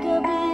could be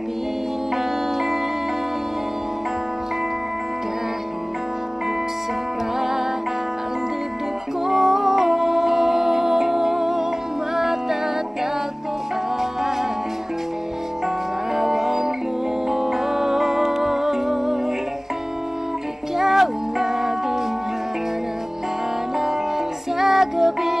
gabi't araw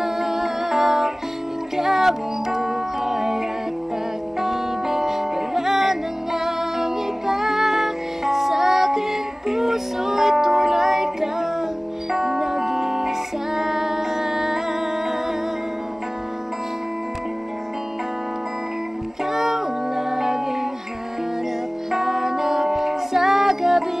Jacoby.